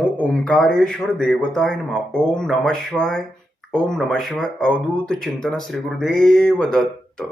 नमो ओंकारेश्वर देवताय नमः. ओम नमः शिवाय ओम नमः शिवाय अवधूत चिंतन श्री गुरुदेव दत्त.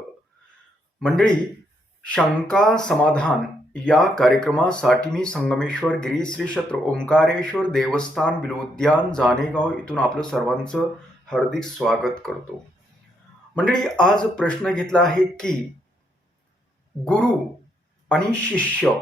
मंडळी शंका समाधान या कार्यक्रमासाठी मी संगमेश्वर गिरी श्री शत्र ओंकारेश्वर देवस्थान बिलोद्यान जानेगाव इथून आपलं सर्वांचं हार्दिक स्वागत करतो. मंडळी आज प्रश्न घेतला आहे की गुरु आणि शिष्य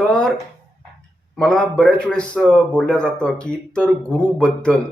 तर मला बऱ्याच वेळेस बोलल्या जातं की इतर गुरुबद्दल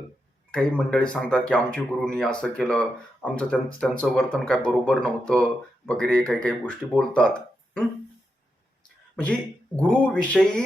काही मंडळी सांगतात की आमची गुरुनी असं केलं आमचं त्यांचं त्यांचं वर्तन काय बरोबर नव्हतं वगैरे काही काही गोष्टी बोलतात. म्हणजे गुरुविषयी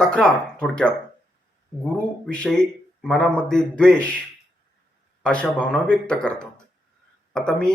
तक्रार थोडक्यात. गुरुविषयी मनामध्ये द्वेष अशा भावना व्यक्त करतात. आता मी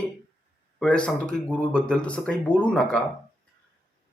वेळेस सांगतो की गुरुबद्दल तसं काही बोलू नका.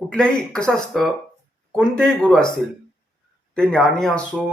कुठल्याही कसं असतं कोणतेही गुरु असतील ते ज्ञानी असो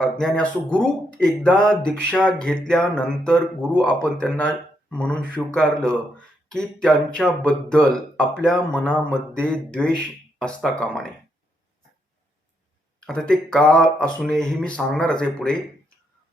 अज्ञानी असो गुरु एकदा दीक्षा घेतल्यानंतर गुरु आपण त्यांना म्हणून स्वीकारलं की त्यांच्याबद्दल आपल्या मनामध्ये द्वेष असता कामा नये. आता ते का असू नये हे मी सांगणारच आहे पुढे.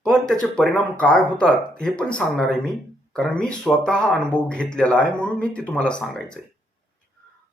पण त्याचे परिणाम काय होतात हे पण सांगणार आहे मी कारण मी स्वतः अनुभव घेतलेला आहे म्हणून मी ते तुम्हाला सांगायचंय.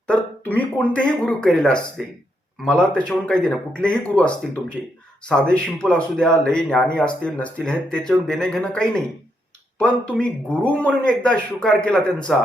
तर तुम्ही कोणतेही गुरु केलेले असतील मला त्याच्यावरून काही देणं. कुठलेही गुरु असतील तुमचे साधे शिंपल असू द्या लय ज्ञानी असतील नसतील हे त्याच्यावर देणं घेणं काही नाही. पण तुम्ही गुरु म्हणून एकदा स्वीकार केला त्यांचा.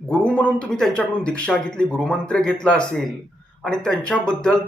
गुरु म्हणून तुम्ही त्यांच्याकडून दीक्षा घेतली गुरुमंत्र घेतला असेल आणि त्यांच्याबद्दल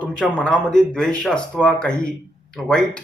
तुमच्या मनामध्ये द्वेष अथवा काही वाईट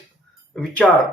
विचार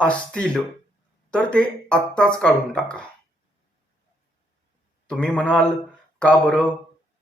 असतील तर ते आत्ताच काढून टाका. तुम्ही म्हणाल का बरं?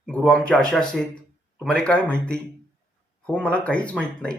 गुरु आमचे आशा आहेत तुम्हाला काय माहिती? हो मला काहीच माहीत नाही.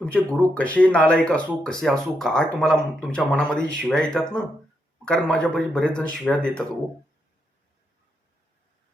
तुमचे गुरु कसे नालायक असू कसे असू काय तुम्हाला तुमच्या मनामध्ये शिव्या येतात ना? कारण माझ्यापैकी बरेच जण शिव्या देतात हो.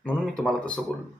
म्हणून मी तुम्हाला तसं बोललो.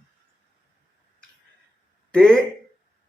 ते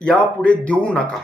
यापुढे देऊ नका.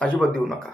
अजिबात देऊ नका.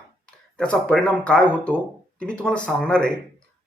त्याचा परिणाम काय होतो ते मी तुम्हाला सांगणार आहे.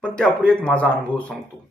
पण त्यापुढे एक माझा अनुभव सांगतो.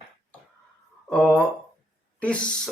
तीस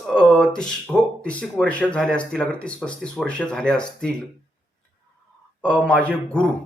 तीस हो तीस एक वर्ष झाले असतील अगर तीस पस्तीस वर्ष झाले असतील. माझे गुरु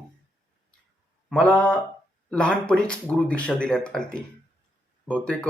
मला लहानपणीच गुरु दीक्षा देण्यात आली बहुतेक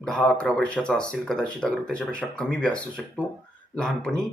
दहा अकरा वर्षाचा असेल कदाचित अगर त्याच्यापेक्षा कमी बी असू शकतो. लहानपणी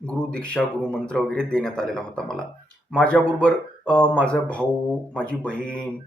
गुरु दीक्षा गुरुमंत्र वगैरे देण्यात आलेला होता मला. माझ्याबरोबर माझा भाऊ माझी बहीण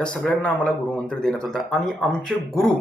या सगळ्यांना आम्हाला गुरुमंत्र देण्यात होता आणि आमचे गुरु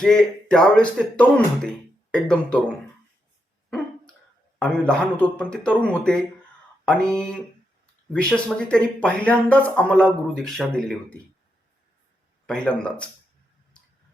जे त्यावेळेस ते तरुण होते एकदम तरुण. आम्ही लहान होतो पण ते तरुण होते. आणि विशेष म्हणजे त्यांनी पहिल्यांदाच आम्हाला गुरुदीक्षा दिलेली होती. पहिल्यांदाच.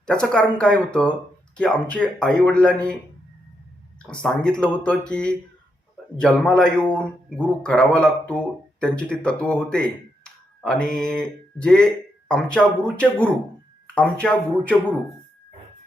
त्याचं कारण काय होतं की आमचे आई वडिलांनी सांगितलं होतं की जन्माला येऊन गुरु करावा लागतो त्यांचे ते तत्व होते. आणि जे आमच्या गुरुचे गुरु आमच्या गुरुचे गुरु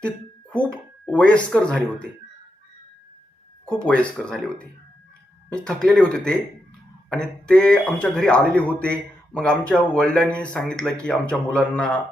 ते खूप वयस्कर झाले होते. खूप वयस्कर झाले होते. म्हणजे थकलेले होते ते. आणि ते आमच्या घरी आलेले होते. मग आमच्या वडिलांनी सांगितलं की आमच्या मुलांना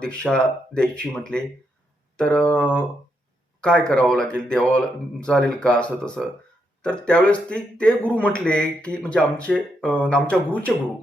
दीक्षा द्यायची म्हटले. तर काय करावं लागेल? देवा चालेल का? असं तसं. तर त्यावेळेस ते ते गुरु म्हटले की म्हणजे आमचे आमच्या गुरुचे गुरु.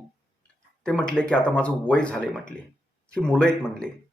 ते म्हटले की आता माझं वय झालंय म्हटले. ही मुलं आहेत म्हणले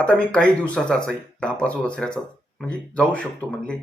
आता मी काही दिवसाचाच दहा पाच वर्षाचा म्हणजे जाऊ शकतो म्हणले.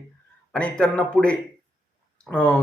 आणि त्यांना पुढे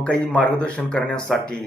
काही मार्गदर्शन करण्यासाठी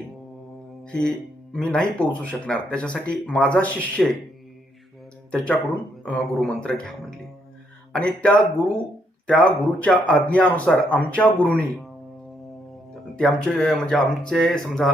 ही मी नाही पोहोचू शकणार. त्याच्यासाठी माझा शिष्य आहे, त्याच्याकडून गुरुमंत्र घ्या म्हणले. आणि त्या गुरु त्या गुरुच्या आज्ञानुसार आमच्या गुरुनी ते आमचे म्हणजे आमचे समजा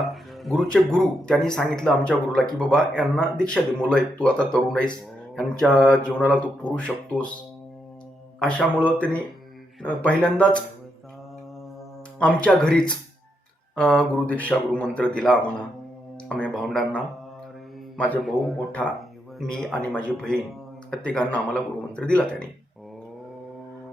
गुरुचे गुरु त्यांनी सांगितलं आमच्या गुरुला की बाबा यांना दीक्षा दे. मुलं आहे तू आता तरुण आहेस. ह्यांच्या जीवनाला तू पुरू शकतोस. अशामुळं त्यांनी पहिल्यांदाच आमच्या घरीच गुरुदीक्षा गुरुमंत्र दिला आम्हाला. आम्ही भावंडांना माझा भाऊ मोठा मी आणि माझी बहीण प्रत्येकांना आम्हाला गुरुमंत्र दिला त्याने.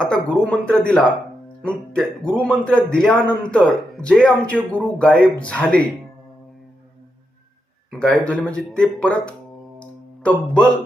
आता गुरुमंत्र दिला मग ते गुरुमंत्र दिल्यानंतर जे आमचे गुरु गायब झाले गायब झाले म्हणजे ते परत तब्बल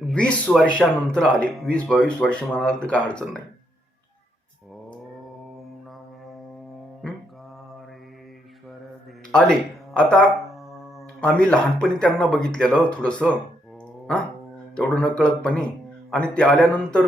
वीस वर्षानंतर आले. वीस बावीस वर्ष म्हणाल तर काय अडचण नाही. आले. आता आम्ही लहानपणी त्यांना बघितलेलं थोडस. हा? तेवढं नकळतपणे. आणि ते आल्यानंतर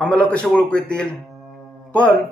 आम्हाला कसे ओळखू येतील पण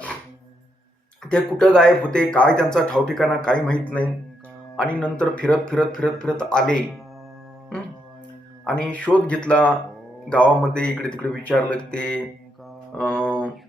ते कुठं गायब होते काय त्यांचा ठाव ठिकाणा काही माहीत नाही. आणि नंतर फिरत फिरत फिरत फिरत आले. आणि शोध घेतला गावामध्ये इकडे तिकडे विचारलं ते म्हणजे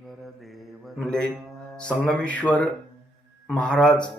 म्हणले संगमेश्वर महाराज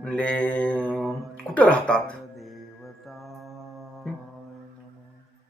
म्हणले कुठं राहतात?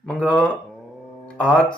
मग आज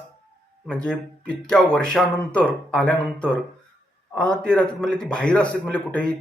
म्हणजे इतक्या वर्षानंतर आल्यानंतर ते राहतात म्हणजे ती बाहेर असतात म्हणजे कुठेही.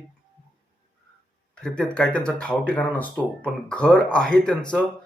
फिरतात काय त्यांचा ठाव ठिकाणा नसतो पण घर आहे त्यांचं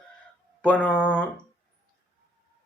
पण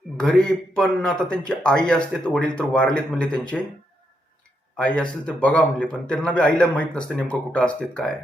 घरी पण आता त्यांची आई असते तर वडील तर वारलेत म्हणले त्यांचे. आई असेल तर बघा म्हणले पण त्यांना बी आईला माहीत नसते नेमकं कुठं असते काय.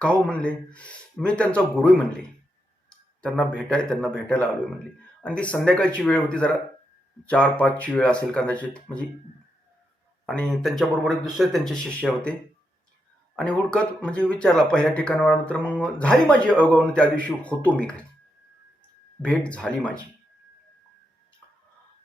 का हो म्हणले? मी त्यांचा गुरु म्हणले. त्यांना भेटाय त्यांना भेटायला आलोय म्हणले. आणि ती संध्याकाळची वेळ होती जरा चार पाचची वेळ असेल कदाचित म्हणजे आणि त्यांच्याबरोबर एक दुसरे त्यांचे शिष्य होते. आणि हुडकत म्हणजे विचारला पहिल्या ठिकाणावर नंतर मग झाली माझी अवगावणी त्या दिवशी होतो मी घरी. भेट झाली माझी.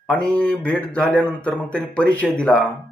आणि भेट झाल्यानंतर मग त्यांनी परिचय दिला.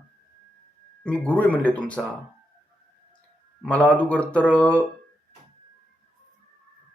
मी गुरु आहे म्हणले तुमचा. मला अगोदर तर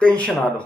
टेन्शन आलं.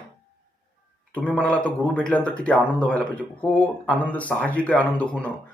तुम्ही म्हणाला आता गुरु भेटल्यानंतर किती आनंद व्हायला पाहिजे. हो आनंद साहजिक आहे आनंद होणं.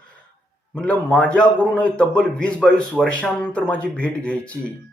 म्हणलं माझ्या गुरुनं तब्बल वीस बावीस वर्षानंतर माझी भेट घ्यायची.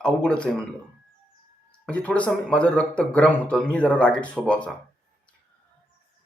अवघडच आहे म्हणलं. म्हणजे थोडंसं माझं रक्त गरम होतं. मी जरा रागीट स्वभावाचा.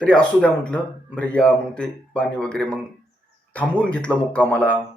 तरी असू द्या म्हटलं. बरं या मग ते पाणी वगैरे मग थांबवून घेतलं मुक्कामाला.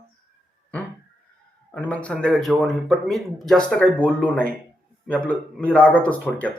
आणि मग संध्याकाळी जेवण हे पण मी जास्त काही बोललो नाही. मी आपलं मी रागातच थोडक्यात.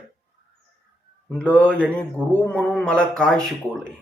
म्हटलं यांनी गुरु म्हणून मला काय शिकवलंय?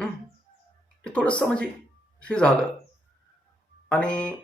हं? हे थोडंसं म्हणजे हे झालं. आणि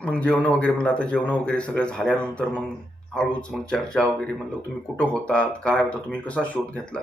मग जेवणं वगैरे म्हणलं आता जेवणं वगैरे सगळं झाल्यानंतर मग हळूच मग चर्चा वगैरे म्हणलं तुम्ही कुठं होतात काय होता तुम्ही कसा शोध घेतला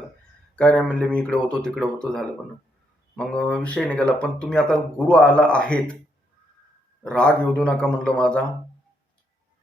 काय नाही म्हणले मी इकडे होतो तिकडे होतो झालं पण मग विषय निघाला पण तुम्ही आता गुरु आला आहेत. राग येऊ देऊ नका म्हणलं माझा.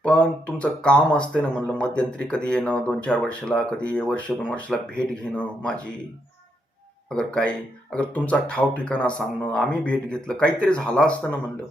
पण तुमचं काम असते ना म्हणलं मध्यंतरी कधी येणं दोन चार वर्षाला कधी वर्ष दोन वर्षाला भेट घेणं माझी. अगर काही अगर तुमचा ठाव ठिकाणा सांगणं आम्ही भेट घेतलं काहीतरी झालं असतं ना म्हणलं.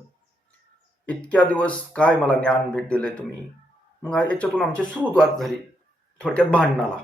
इतक्या दिवस काय मला ज्ञान भेट दिलंय तुम्ही? मग याच्यातून आमची सुरुवात झाली. थोडक्यात भांडणाला.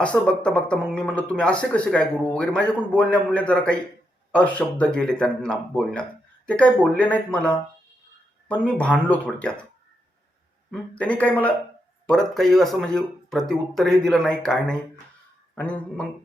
असं बघता बघता मग मी म्हणलं तुम्ही असे कसे काय गुरु वगैरे? माझ्याकडून बोलण्या बोलण्यात जरा काही अशब्द गेले त्यांना बोलण्यात. ते काही बोलले नाहीत मला. पण मी भांडलो थोडक्यात. त्यांनी काही मला परत काही असं म्हणजे प्रतिउत्तरही दिलं नाही काय नाही. आणि मग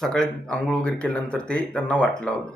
सकाळी आंघोळ वगैरे केल्यानंतर ते त्यांना वाट लावलं.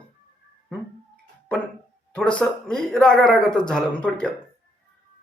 पण थोडंसं मी रागा रागातच झालं थोडक्यात.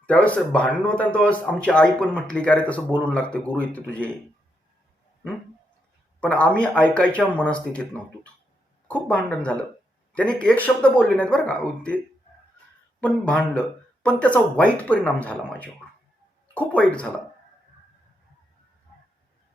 त्यावेळेस भांडण होतं तेव्हा आमची आई पण म्हटली का रे तसं बोलून लागते गुरु येते तुझे. पण आम्ही ऐकायच्या मनस्थितीत नव्हतो. खूप भांडण झालं. त्याने एक शब्द बोलले नाहीत बरं का? ते पण भांडलं. पण त्याचा वाईट परिणाम झाला माझ्यावर. खूप वाईट झाला.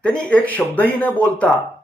त्यांनी एक शब्दही न बोलता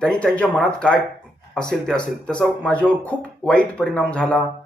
त्यांनी त्यांच्या मनात काय असेल ते असेल त्याचा माझ्यावर खूप वाईट परिणाम झाला.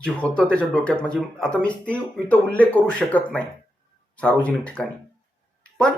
जे होतं त्याच्या डोक्यात म्हणजे आता मी ती इथं उल्लेख करू शकत नाही सार्वजनिक ठिकाणी. पण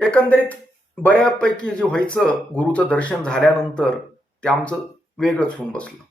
एकंदरीत बऱ्यापैकी जे व्हायचं गुरुचं दर्शन झाल्यानंतर ते आमचं वेगळंच होऊन बसलं.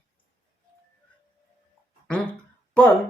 पण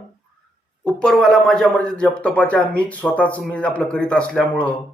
उपरवाला माझ्या म्हणजे जपतपाच्या मी स्वतःच मी आपलं करीत असल्यामुळं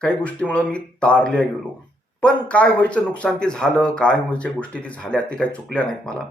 काही गोष्टीमुळं मी तारल्या गेलो. पण काय व्हायचं नुकसान ते झालं काय व्हायच्या गोष्टी ते झाल्या ते काही चुकल्या नाहीत मला.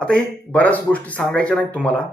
आता हे बऱ्याच गोष्टी सांगायच्या नाहीत तुम्हाला.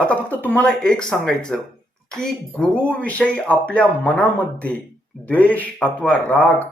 आता फक्त तुम्हाला एक सांगायचं की गुरुविषयी आपल्या मनामध्ये द्वेष अथवा राग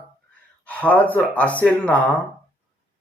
हा जर असेल ना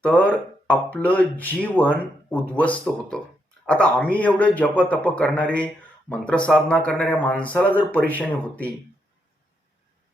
तर आपलं जीवन उद्ध्वस्त होतं. आता आम्ही एवढं जप तप करणारे मंत्रसाधना करणाऱ्या माणसाला जर परेशानी होती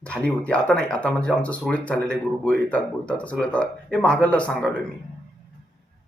झाली होती. आता नाही आता म्हणजे आमचं सुरळीत चाललेलं आहे. गुरु येतात बोलतात सगळं आता हे मागलला सांगालोय मी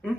हं?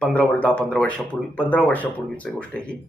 पंधरा वर्ष दहा पंधरा वर्षापूर्वी पंधरा वर्षापूर्वीची गोष्ट ही.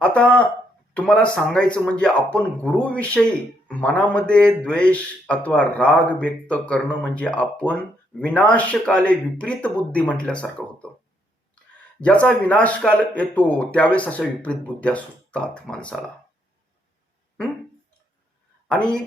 आता तुम्हाला सांगायचं म्हणजे आपण गुरुविषयी मनामध्ये द्वेष अथवा राग व्यक्त करणं म्हणजे आपण विनाशकाले विपरीत बुद्धी म्हटल्यासारखं होतं. ज्याचा विनाशकाल येतो त्यावेळेस अशा विपरीत बुद्ध्या सुचतात माणसाला. आणि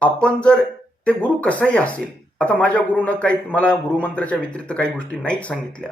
आपण जर ते गुरु कसाही असेल आता माझ्या गुरुनं काही मला गुरुमंत्राच्या व्यतिरिक्त काही गोष्टी नाहीच सांगितल्या.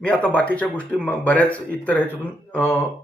मी आता बाकीच्या गोष्टी बऱ्याच इतर ह्याच्यातून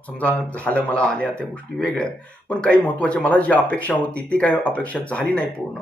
समजा झालं मला आल्या त्या गोष्टी वेगळ्या पण काही महत्त्वाच्या मला जी अपेक्षा होती ती काही अपेक्षा झाली नाही पूर्ण.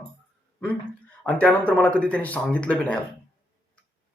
आणि त्यानंतर मला कधी त्यांनी सांगितलं बी नाही अजून.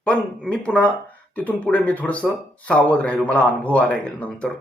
पण मी पुन्हा तिथून पुढे मी थोडंसं सावध राहिलो. मला अनुभव आला गेला नंतर.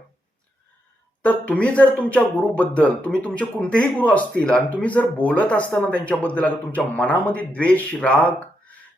तर तुम्ही जर तुमच्या गुरुबद्दल तुम्ही तुमचे कोणतेही गुरु असतील आणि तुम्ही जर बोलत असताना त्यांच्याबद्दल अगर तुमच्या मनामध्ये द्वेष राग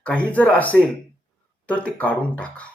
काही जर असेल तर ते काढून टाका.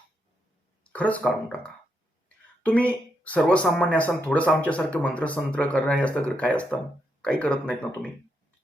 खरंच काढून टाका. तुम्ही सर्वसामान्य असाल थोडंसं आमच्यासारखं मंत्रसंत्र करणारे असतं तर काय असतं? काही करत नाहीत ना तुम्ही.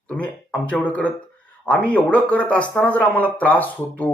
तुम्ही आमच्या एवढं करत आम्ही एवढं करत असताना जर आम्हाला त्रास होतो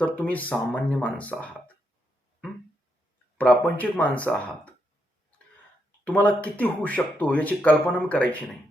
तर तुम्ही सामान्य माणसं आहात. प्रापंचिक माणसं आहात. तुम्हाला किती होऊ शकतो याची कल्पना मी करायची नाही.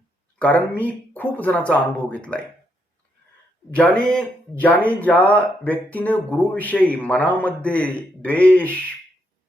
कारण मी खूप जणांचा अनुभव घेतलाय. ज्याने ज्याने ज्या व्यक्तीने गुरुविषयी मनामध्ये द्वेष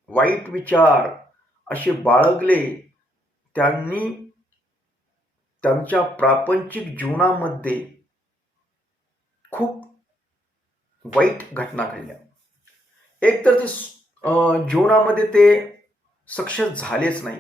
वाईट विचार असे बाळगले त्यांनी त्यांच्या प्रापंचिक जीवनामध्ये खूप वाईट घटना घडल्या. एक तर ते जीवनामध्ये ते सक्सेस झालेच नाही.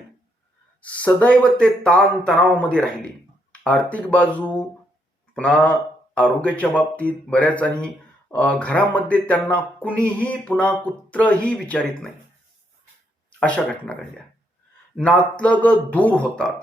सदैव ते ताण तणावामध्ये राहिले. आर्थिक बाजू पुन्हा आरोग्याच्या बाबतीत बऱ्याच आणि घरामध्ये त्यांना कुणीही पुन्हा कुत्रही विचारित नाही. अशा घटना घडल्या. नातलग दूर होतात.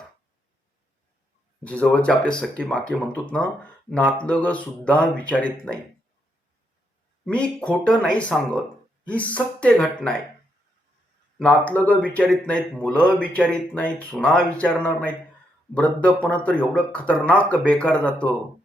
जे जवळचे आपले सख्खे माके म्हणतोत ना नातलग सुद्धा विचारित नाही. मी खोटं नाही सांगत ही सत्य घटना आहे. नातलग विचारित नाहीत मुलं विचारित नाहीत सुना विचारणार नाहीत. वृद्धपणा तर एवढं खतरनाक बेकार जातं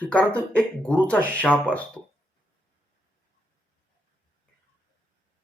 की कारण तो एक गुरुचा शाप असतो.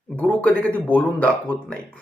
गुरु कधी कधी बोलून दाखवत नाहीत.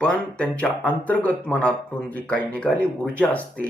पण त्यांच्या अंतर्गत मनातून जी काही निघाली ऊर्जा असते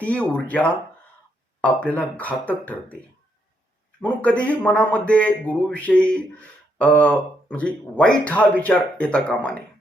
ती ऊर्जा आपल्याला घातक ठरते. म्हणून कधीही मनामध्ये गुरुविषयी म्हणजे वाईट हा विचार येता कामा नये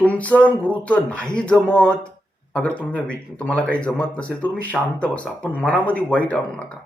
तुमचं आणि गुरुचं नाही जमत. अगर तुम्ही तुम्हाला काही जमत नसेल तर तुम्ही शांत बसा. पण मनामध्ये वाईट आणू नका.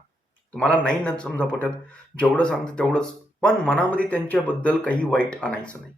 तुम्हाला नाही ना समजा पटत जेवढं सांगतं तेवढंच. पण मनामध्ये त्यांच्याबद्दल काही वाईट आणायचं नाही.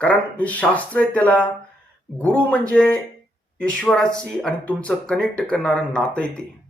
कारण हे शास्त्र आहे त्याला गुरु म्हणजे ईश्वराची आणि तुमचं कनेक्ट करणारं नातं आहे ते.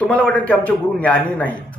तुम्हाला वाटेल की आमचे गुरु ज्ञानी नाहीत.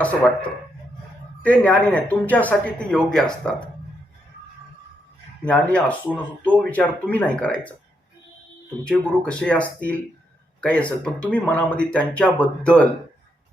असं वाटतं. ते ज्ञानी नाही. तुमच्यासाठी ते योग्य असतात. ज्ञानी असू नसू तो विचार तुम्ही नाही करायचा. तुमचे गुरु कसे असतील काही असेल पण तुम्ही मनामध्ये त्यांच्याबद्दल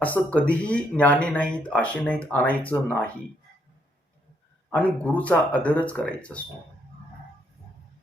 असं कधीही ज्ञानी नाहीत आशे नाहीत आणायचं नाही. आणि गुरुचा आदरच करायचा असतो.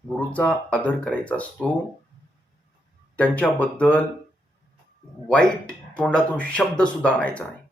गुरुचा आदर करायचा असतो. त्यांच्याबद्दल वाईट तोंडातून शब्द सुद्धा आणायचा नाही.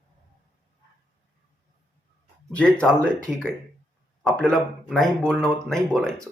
जे चाललंय ठीक आहे. आपल्याला नाही बोलणं होत नाही बोलायचं.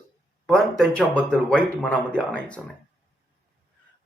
पण त्यांच्याबद्दल वाईट मनामध्ये आणायचं नाही.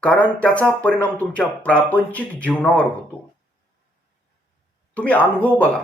कारण त्याचा परिणाम तुमच्या प्रापंचिक जीवनावर होतो. तुम्ही अनुभव बघा.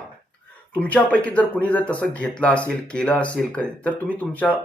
तुमच्यापैकी जर कुणी जर तसं घेतलं असेल केलं असेल कधी तर तुम्ही तुमच्या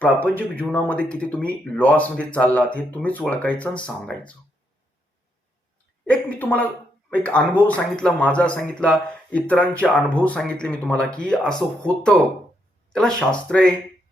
प्रापंचिक जीवनामध्ये किती तुम्ही लॉसमध्ये चाललात हे तुम्हीच ओळखायचं आणि सांगायचं. एक मी तुम्हाला एक अनुभव सांगितला माझा सांगितला इतरांचे अनुभव सांगितले मी तुम्हाला की असं होतं. त्याला शास्त्र आहे.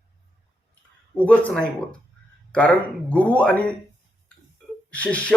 उगच नाही होत. कारण गुरु आणि शिष्य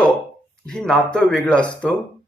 ही नातं वेगळं असतं.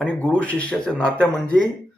आणि गुरु शिष्याचं नात्या म्हणजे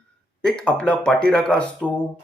एक आपला पाठीराखा असतो.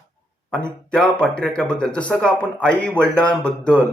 आणि त्या पाठीराख्याबद्दल जसं का आपण आई वडिलांबद्दल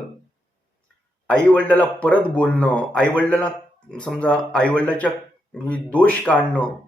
आई वडिलाला परत बोलणं आई वडिलांना समजा आई वडिलाच्या दोष काढणं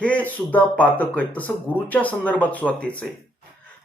हे सुद्धा पातक आहे. तसं गुरुच्या संदर्भात सुद्धा तेच आहे.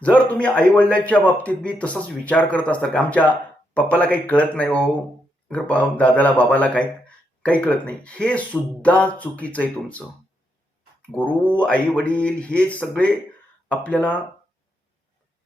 जर तुम्ही आई वडिलांच्या बाबतीत बी तसंच विचार करत असता की आमच्या पप्पाला काही कळत नाही हो पा- दादाला बाबाला काही काही कळत नाही. हे सुद्धा चुकीचं आहे तुमचं. गुरु आई वडील हे सगळे आपल्याला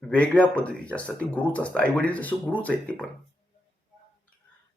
वेगळ्या पद्धतीचे असतात. ते गुरुच असतात आई वडील जसे गुरुच आहेत ते पण.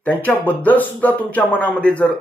त्यांच्याबद्दल सुद्धा तुमच्या मनामध्ये जर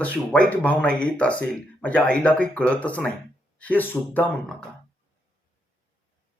तशी वाईट भावना येत असेल माझ्या आईला काही कळतच नाही हे सुद्धा म्हणू नका.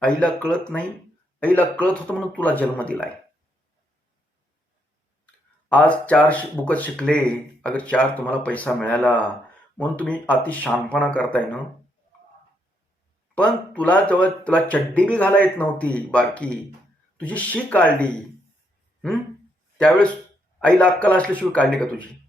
आईला कळत नाही आईला कळत होतं म्हणून तुला जन्म दिलाय. आज चार बुकच शिकले अगर चार तुम्हाला पैसा मिळाला म्हणून तुम्ही अति शानपणा करताय ना? पण तुला जेव्हा तुला चड्डी बी घाला येत नव्हती बाकी तुझी शी काढली. हम्म त्यावेळेस आईला अक्कल असल्याशिवाय काढली का तुझी?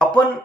आपण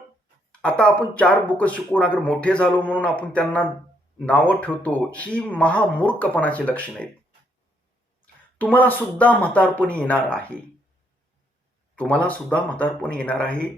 आता आपण चार बुक शिकून अगर मोठे झालो म्हणून आपण त्यांना नावं ठेवतो ही महामूर्खपणाची लक्षणं आहेत. तुम्हाला सुद्धा म्हातारपणी येणार आहे. तुम्हाला सुद्धा म्हातारपणी येणार आहे.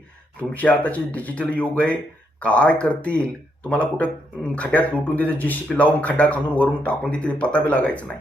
तुमचे आताचे डिजिटल युग आहे. काय करतील? तुम्हाला कुठं अं, खड्ड्यात लुटून देते जीसीपी लावून खड्डा खांदून वरून टाकून देते पता बी लागायचं नाही.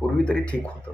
पूर्वी तरी ठीक होतं?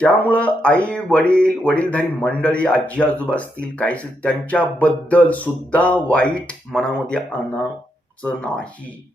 त्यामुळं आई वडील वडीलधारी मंडळी आजी आजोबा असतील काही त्यांच्याबद्दल सुद्धा वाईट मनामध्ये आणायचं नाही.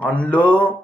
आणलं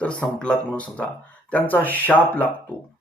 तर संपलात म्हणून समजा. त्यांचा शाप लागतो.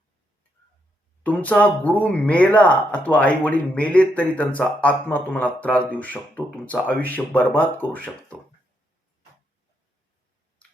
तुमचा गुरु मेला अथवा आई वडील मेले तरी त्यांचा आत्मा तुम्हाला त्रास देऊ शकतो तुमचं आयुष्य बर्बाद करू शकतो.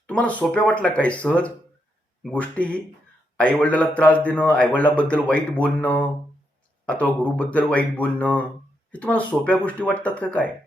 तुम्हाला सोप्या वाटल्या काय? सहज गोष्टीही ही. वडिलाला त्रास देणं आईवडिलाबद्दल वाईट बोलणं अथवा गुरुबद्दल वाईट बोलणं हे तुम्हाला सोप्या गोष्टी वाटतात का काय?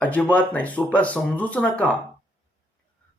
अजिबात नाही. सोप्या समजूच नका.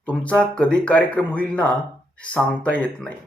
तुमचा कधी कार्यक्रम होईल ना सांगता येत नाही.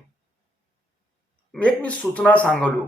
मी एक मी सूचना सांगलो.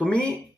तुम्ही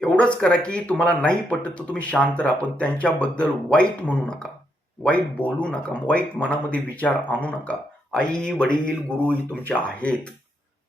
एवढंच करा की तुम्हाला नाही पटत तर तुम्ही शांत राहा पण त्यांच्याबद्दल वाईट म्हणू नका. वाईट बोलू नका वाईट मनामध्ये विचार आणू नका. आई वडील गुरु ही तुमचे आहेत.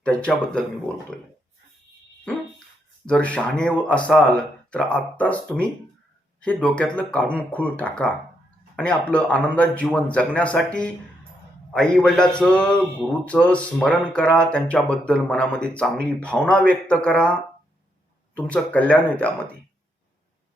त्यांच्याबद्दल मी बोलतोय. जर शहाणे असाल तर आत्ताच तुम्ही हे डोक्यातलं काढून खूळ टाका. आणि आपलं आनंदात जीवन जगण्यासाठी आई वडिलाचं गुरुचं स्मरण करा. त्यांच्याबद्दल मनामध्ये चांगली भावना व्यक्त करा. तुमचं कल्याण आहे त्यामध्ये.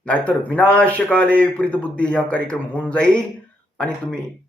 नाहीतर विनाशकाले विपरीत बुद्धी हा कार्यक्रम होऊन जाईल आणि तुम्ही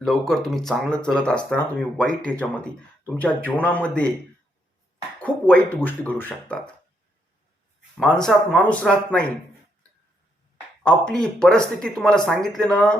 लवकर तुम्ही चांगलं चलत असताना तुम्ही वाईट ह्याच्यामध्ये तुमच्या जीवनामध्ये खूप वाईट गोष्टी घडू शकतात. माणसात माणूस राहत नाही. आपली परिस्थिती तुम्हाला सांगितले ना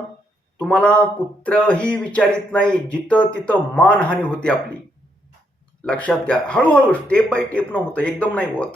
तुम्हाला कुत्रही विचारित नाही जिथं तिथं मानहानी होते आपली. लक्षात घ्या हळूहळू स्टेप बाय स्टेप न होतं एकदम नाही होत.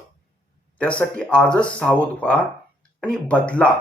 त्यासाठी आजच सावध व्हा. आणि बदला.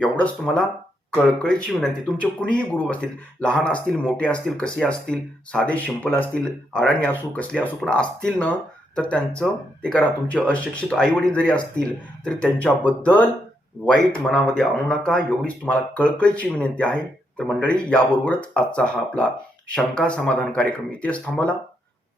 एवढंच तुम्हाला कळकळीची विनंती. तुमचे कुणीही गुरु असतील लहान असतील मोठे असतील कसे असतील साधे सिंपल असतील अडाणी असू कसले असू पण असतील ना तर त्यांचं ते करा. तुमचे अशिक्षित आईवडील जरी असतील तरी त्यांच्याबद्दल वाईट मनामध्ये आणू नका. एवढीच तुम्हाला कळकळीची विनंती आहे. तर मंडळी याबरोबरच आजचा हा आपला शंका समाधान कार्यक्रम इथेच थांबवला.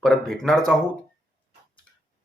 परत भेटणारच आहोत.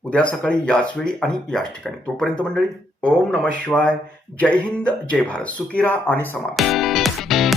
उद्या सकाळी याच वेळी आणि याच ठिकाणी. तोपर्यंत मंडळी ओम नम शिवाय. जय हिंद जय भारत. सुकिरा आणि समाधान